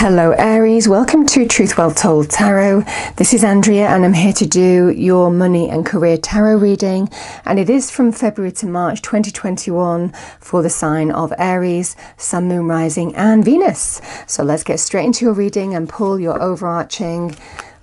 Hello, Aries. Welcome to Truth Well Told Tarot. This is Andrea, and I'm here to do your money and career tarot reading. And it is from February to March 2021 for the sign of Aries, Sun, Moon, Rising, and Venus. So let's get straight into your reading and pull your overarching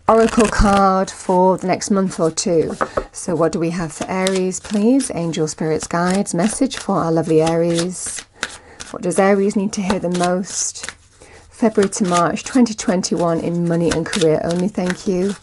oracle card for the next month or two. So, what do we have for Aries, please? Angel, spirits, guides, message for our lovely Aries. What does Aries need to hear the most? February to March 2021 in money and career only. Thank you.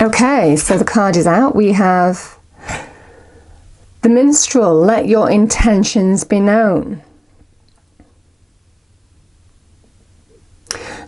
Okay, so the card is out. We have the minstrel. Let your intentions be known.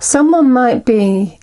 Someone might be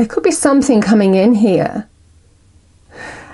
there could be something coming in here.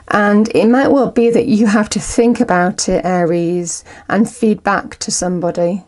And it might well be that you have to think about it, Aries, and feed back to somebody.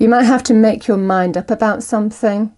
You might have to make your mind up about something.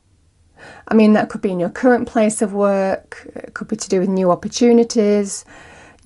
I mean, that could be in your current place of work, it could be to do with new opportunities,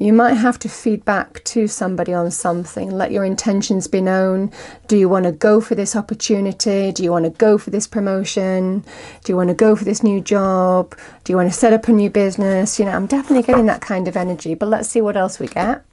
you might have to feed back to somebody on something. Let your intentions be known. Do you want to go for this opportunity? Do you want to go for this promotion? Do you want to go for this new job? Do you want to set up a new business? You know, I'm definitely getting that kind of energy, but let's see what else we get.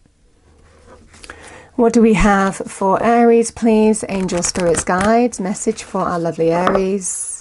What do we have for Aries, please? Angel Spirits Guides, message for our lovely Aries.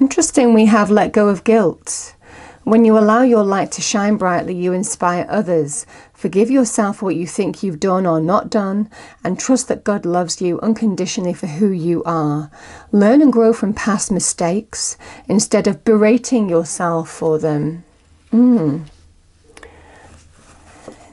Interesting, we have let go of guilt. When you allow your light to shine brightly, you inspire others. Forgive yourself what you think you've done or not done, and trust that God loves you unconditionally for who you are. Learn and grow from past mistakes instead of berating yourself for them. Mm.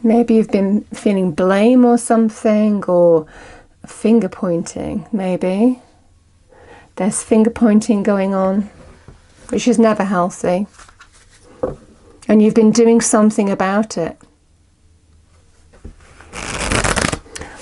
Maybe you've been feeling blame or something, or finger pointing, maybe. There's finger pointing going on which is never healthy. And you've been doing something about it.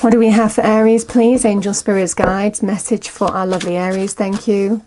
What do we have for Aries, please? Angel Spirits Guides, message for our lovely Aries. Thank you.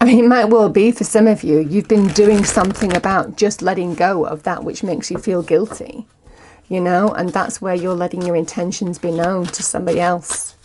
I mean, it might well be for some of you, you've been doing something about just letting go of that which makes you feel guilty, you know, and that's where you're letting your intentions be known to somebody else.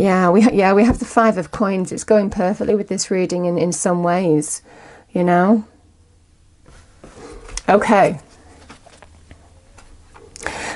Yeah, we yeah we have the five of coins. It's going perfectly with this reading in in some ways, you know. Okay.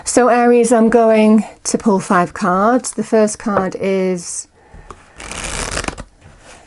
So Aries, I'm going to pull five cards. The first card is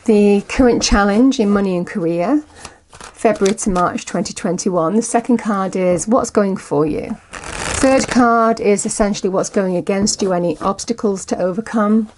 the current challenge in money and career, February to March 2021. The second card is what's going for you. Third card is essentially what's going against you, any obstacles to overcome.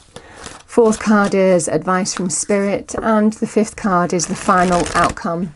Fourth card is advice from spirit, and the fifth card is the final outcome.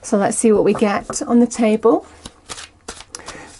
So let's see what we get on the table.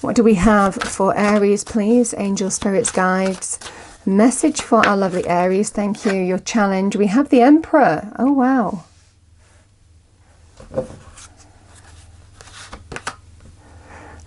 What do we have for Aries, please? Angel, spirits, guides. Message for our lovely Aries. Thank you. Your challenge. We have the Emperor. Oh, wow.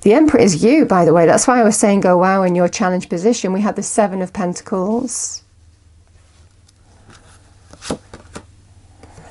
The Emperor is you, by the way. That's why I was saying go wow in your challenge position. We have the Seven of Pentacles.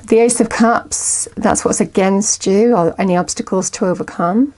The Ace of Cups, that's what's against you or any obstacles to overcome.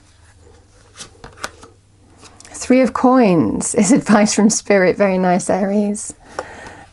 Three of Coins is advice from Spirit. Very nice, Aries.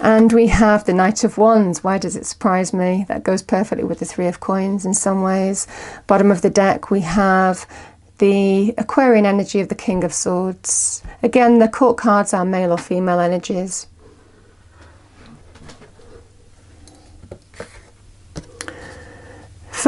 And we have the Knight of Wands. Why does it surprise me? That goes perfectly with the Three of Coins in some ways. Bottom of the deck, we have the Aquarian energy of the King of Swords. Again, the court cards are male or female energies.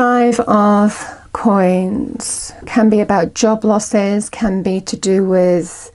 Five of coins can be about job losses, can be to do with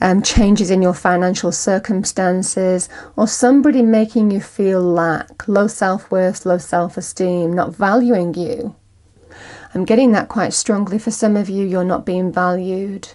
um, changes in your financial circumstances, or somebody making you feel lack, low self worth, low self esteem, not valuing you. I'm getting that quite strongly for some of you. You're not being valued.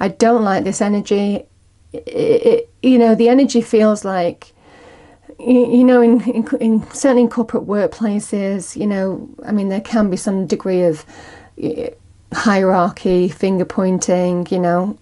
I don't like this energy. It, it, you know, the energy feels like you know, in, in, in, certainly in corporate workplaces, you know, I mean, there can be some degree of hierarchy, finger pointing, you know.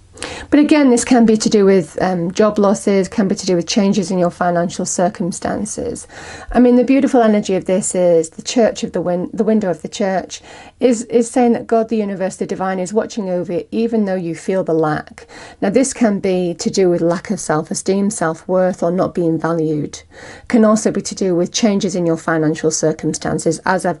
But again, this can be to do with um, job losses, can be to do with changes in your financial circumstances. I mean, the beautiful energy of this is the church of the win- the window of the church is is saying that God, the universe, the divine, is watching over it, even though you feel the lack. Now, this can be to do with lack of self-esteem, self-worth, or not being valued. Can also be to do with changes in your financial circumstances, as I've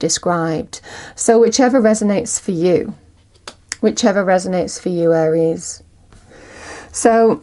described. So, whichever resonates for you, whichever resonates for you, Aries. So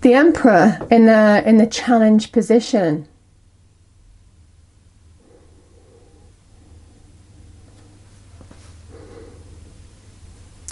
the emperor in the in the challenge position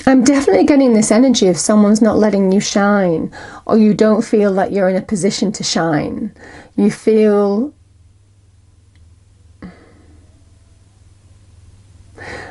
I'm definitely getting this energy if someone's not letting you shine or you don't feel like you're in a position to shine. You feel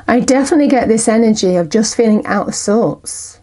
I definitely get this energy of just feeling out of sorts.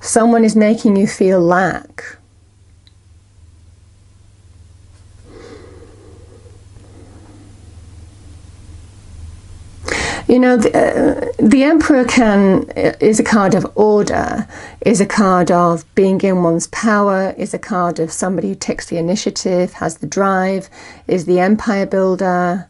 Someone is making you feel lack. You know, the, uh, the Emperor can is a card of order, is a card of being in one's power, is a card of somebody who takes the initiative, has the drive, is the empire builder,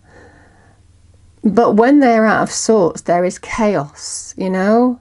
but when they're out of sorts, there is chaos, you know?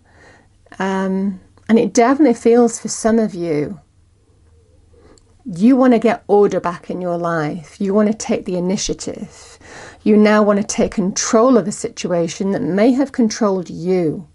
Um, and it definitely feels for some of you, you want to get order back in your life. You want to take the initiative. You now want to take control of a situation that may have controlled you.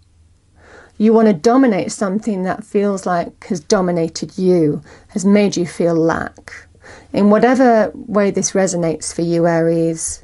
You want to dominate something that feels like has dominated you, has made you feel lack. In whatever way this resonates for you, Aries,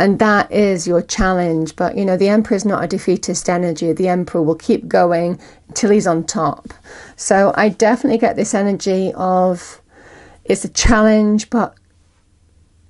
and that is your challenge. But you know, the Emperor is not a defeatist energy. The Emperor will keep going until he's on top. So I definitely get this energy of it's a challenge, but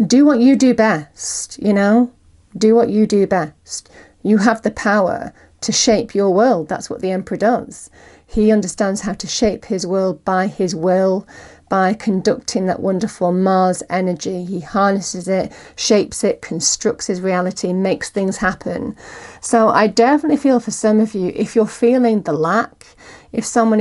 do what you do best, you know? Do what you do best. You have the power to shape your world. That's what the Emperor does. He understands how to shape his world by his will, by conducting that wonderful Mars energy. He harnesses it, shapes it, constructs his reality, makes things happen. So I definitely feel for some of you, if you're feeling the lack, if someone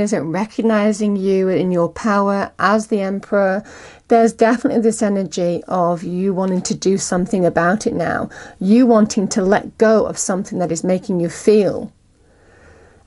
isn't recognizing you in your power as the Emperor, there's definitely this energy of you wanting to do something about it now. You wanting to let go of something that is making you feel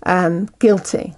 um, guilty.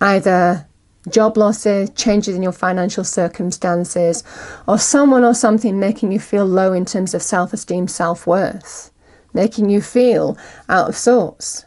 Either job losses, changes in your financial circumstances, or someone or something making you feel low in terms of self esteem, self worth, making you feel out of sorts,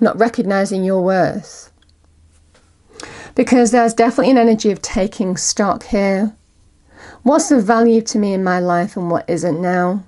not recognizing your worth. Because there's definitely an energy of taking stock here. What's of value to me in my life and what isn't now?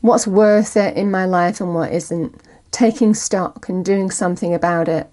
What's worth it in my life and what isn't? Taking stock and doing something about it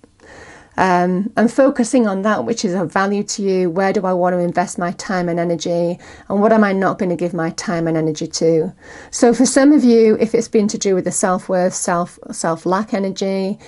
um, and focusing on that which is of value to you. Where do I want to invest my time and energy? And what am I not going to give my time and energy to? So, for some of you, if it's been to do with the self worth, self self lack energy,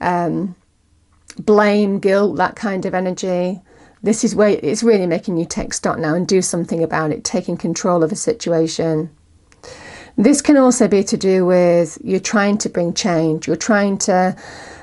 um, blame, guilt, that kind of energy, this is where it's really making you take stock now and do something about it, taking control of a situation. This can also be to do with you're trying to bring change, you're trying to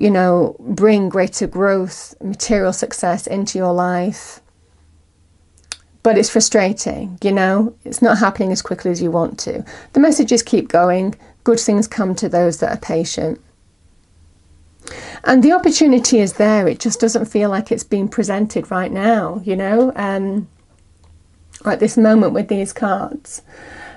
you know, bring greater growth, material success into your life. But it's frustrating, you know, it's not happening as quickly as you want to. The messages keep going, good things come to those that are patient. And the opportunity is there, it just doesn't feel like it's being presented right now, you know, um, at this moment with these cards.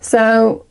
So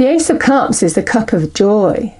The Ace of Cups is the cup of joy.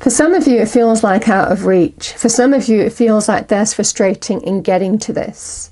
For some of you, it feels like out of reach. For some of you, it feels like there's frustrating in getting to this.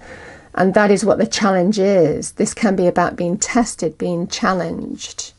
And that is what the challenge is. This can be about being tested, being challenged,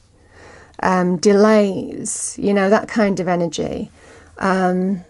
um, delays, you know, that kind of energy. Um,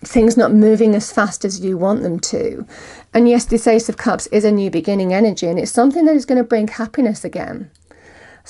things not moving as fast as you want them to. And yes, this Ace of Cups is a new beginning energy, and it's something that is going to bring happiness again.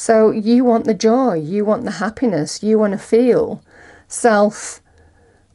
So you want the joy, you want the happiness, you want to feel self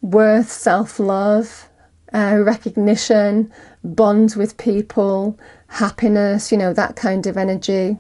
worth, self love, uh, recognition, bonds with people, happiness, you know, that kind of energy.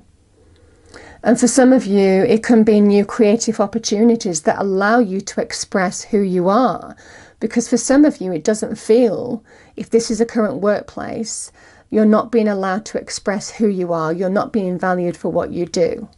And for some of you, it can be new creative opportunities that allow you to express who you are. Because for some of you, it doesn't feel, if this is a current workplace, you're not being allowed to express who you are, you're not being valued for what you do.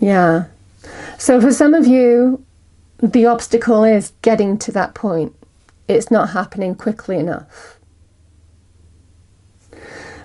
Yeah. So for some of you, the obstacle is getting to that point. It's not happening quickly enough.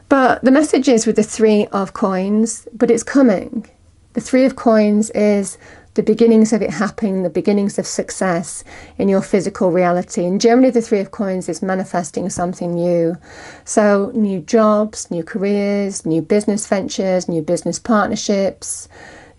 But the message is with the three of coins, but it's coming. The three of coins is the beginnings of it happening, the beginnings of success in your physical reality. And generally, the Three of Coins is manifesting something new. So, new jobs, new careers, new business ventures, new business partnerships,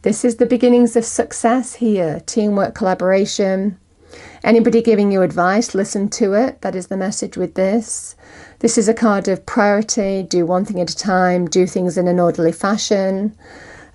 this is the beginnings of success here teamwork, collaboration. Anybody giving you advice, listen to it. That is the message with this. This is a card of priority, do one thing at a time, do things in an orderly fashion.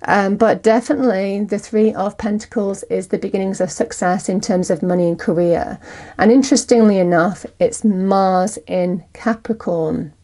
Um, but definitely, the Three of Pentacles is the beginnings of success in terms of money and career. And interestingly enough, it's Mars in Capricorn.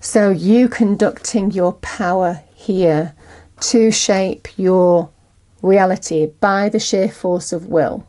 So, you conducting your power here to shape your reality by the sheer force of will.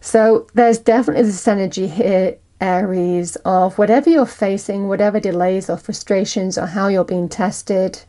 So there's definitely this energy here, Aries, of whatever you're facing, whatever delays or frustrations or how you're being tested,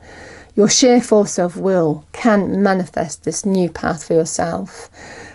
your sheer force of will can manifest this new path for yourself,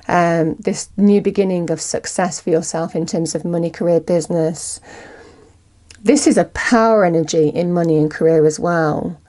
um, this new beginning of success for yourself in terms of money, career, business. This is a power energy in money and career as well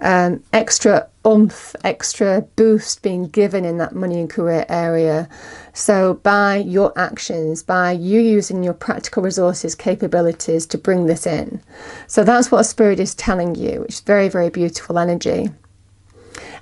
um, extra oomph, extra boost being given in that money and career area. So, by your actions, by you using your practical resources, capabilities to bring this in. So, that's what Spirit is telling you, which is very, very beautiful energy.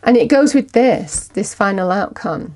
And it goes with this, this final outcome,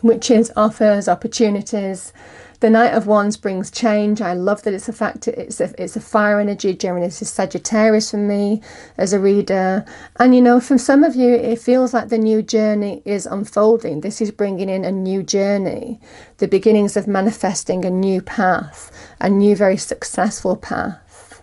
which is offers, opportunities, the Knight of Wands brings change. I love that it's a factor. It's a it's a fire energy. This is Sagittarius for me as a reader. And you know, for some of you, it feels like the new journey is unfolding. This is bringing in a new journey, the beginnings of manifesting a new path, a new very successful path.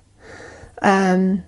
Um,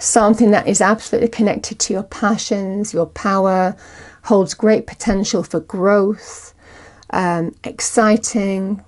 something that is absolutely connected to your passions, your power, holds great potential for growth um, exciting,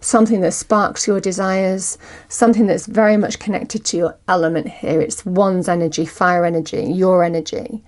something that sparks your desires, something that's very much connected to your element here. It's Wands energy, fire energy, your energy.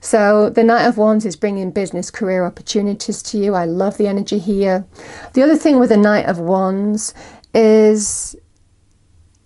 So the Knight of Wands is bringing business career opportunities to you. I love the energy here. The other thing with the Knight of Wands is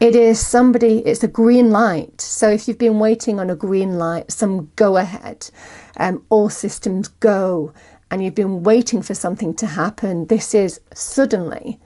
it is somebody, it's a green light. So if you've been waiting on a green light, some go ahead, um, all systems go, and you've been waiting for something to happen, this is suddenly,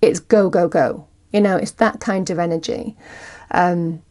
it's go, go, go. You know, it's that kind of energy. Um,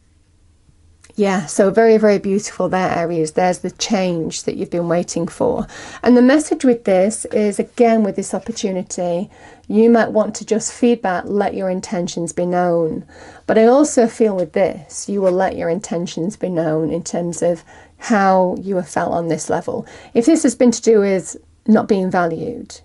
yeah, so very, very beautiful there, Aries. There's the change that you've been waiting for. And the message with this is again, with this opportunity, you might want to just feedback, let your intentions be known. But I also feel with this, you will let your intentions be known in terms of how you have felt on this level. If this has been to do with not being valued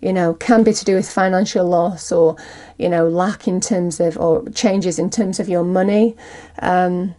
you know can be to do with financial loss or you know lack in terms of or changes in terms of your money. Um,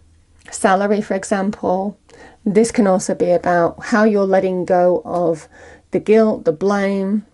salary for example this can also be about how you're letting go of the guilt the blame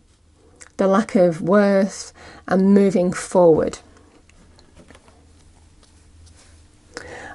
the lack of worth and moving forward.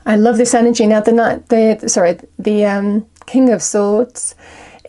I love this energy. Now the knight the sorry the um, king of swords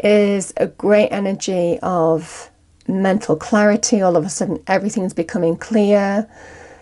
is a great energy of mental clarity. All of a sudden, everything's becoming clear.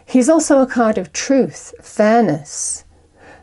He's also a card of truth, fairness.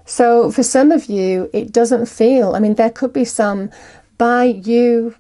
So, for some of you, it doesn't feel, I mean, there could be some by you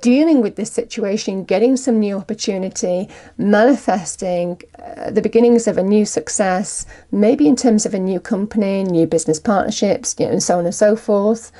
dealing with this situation, getting some new opportunity, manifesting uh, the beginnings of a new success, maybe in terms of a new company, new business partnerships, you know, and so on and so forth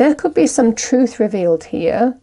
there could be some truth revealed here.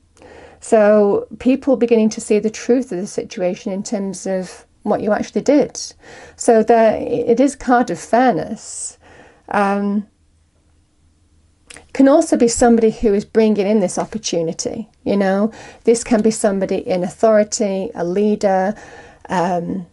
So, people beginning to see the truth of the situation in terms of what you actually did. So, there it is card of fairness. Um, Can also be somebody who is bringing in this opportunity. You know, this can be somebody in authority, a leader, um,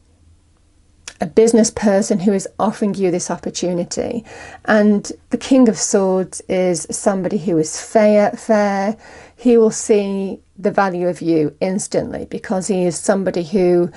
business person who is offering you this opportunity. And the King of Swords is somebody who is fair, fair. He will see the value of you instantly because he is somebody who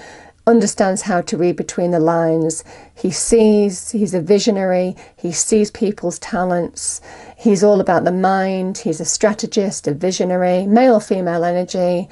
understands how to read between the lines. He sees, he's a visionary, he sees people's talents. He's all about the mind, he's a strategist, a visionary, male female energy.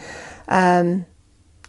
Um,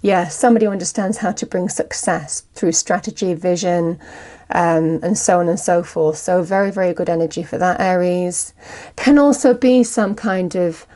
yeah, somebody who understands how to bring success through strategy, vision, um, and so on and so forth. So, very, very good energy for that, Aries. Can also be some kind of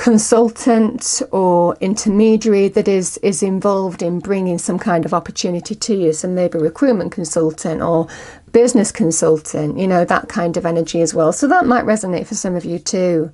consultant or intermediary that is is involved in bringing some kind of opportunity to you so maybe recruitment consultant or business consultant you know that kind of energy as well. So that might resonate for some of you too.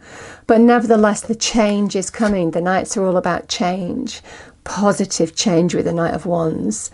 But nevertheless the change is coming. The knights are all about change positive change with the knight of wands.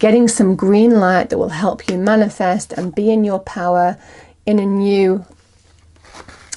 Getting some green light that will help you manifest and be in your power in a new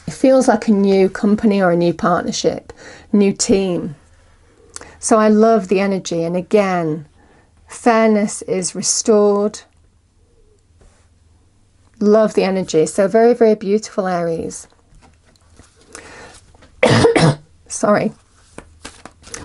it feels like a new company or a new partnership, new team. So I love the energy. And again, fairness is restored. Love the energy. So very, very beautiful Aries. Sorry,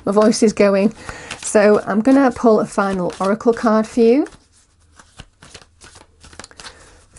my voice is going. So I'm going to pull a final oracle card for you.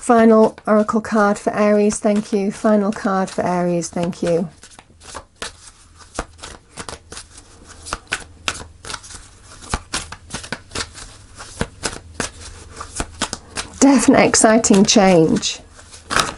Final oracle card for Aries, thank you. Final card for Aries, thank you. Definite exciting change.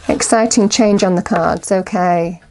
Exciting change on the cards, okay.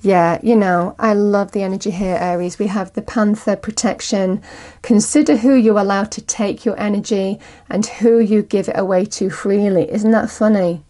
Yeah, you know, I love the energy here, Aries. We have the Panther protection. Consider who you allow to take your energy and who you give it away to freely. Isn't that funny?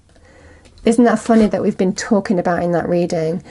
Isn't that funny that we've been talking about in that reading?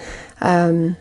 Um,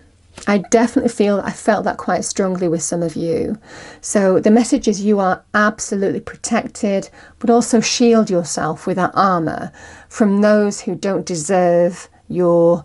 I definitely feel I felt that quite strongly with some of you. So the message is you are absolutely protected, but also shield yourself with that armor from those who don't deserve your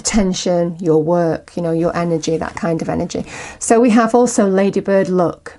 attention, your work, you know, your energy, that kind of energy. So we have also Ladybird Luck.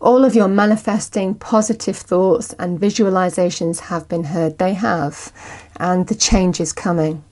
All of your manifesting positive thoughts and visualizations have been heard. They have. And the change is coming.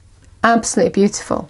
Absolutely beautiful.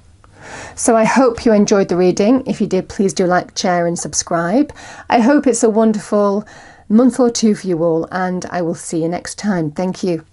So I hope you enjoyed the reading. If you did, please do like, share, and subscribe. I hope it's a wonderful month or two for you all, and I will see you next time. Thank you.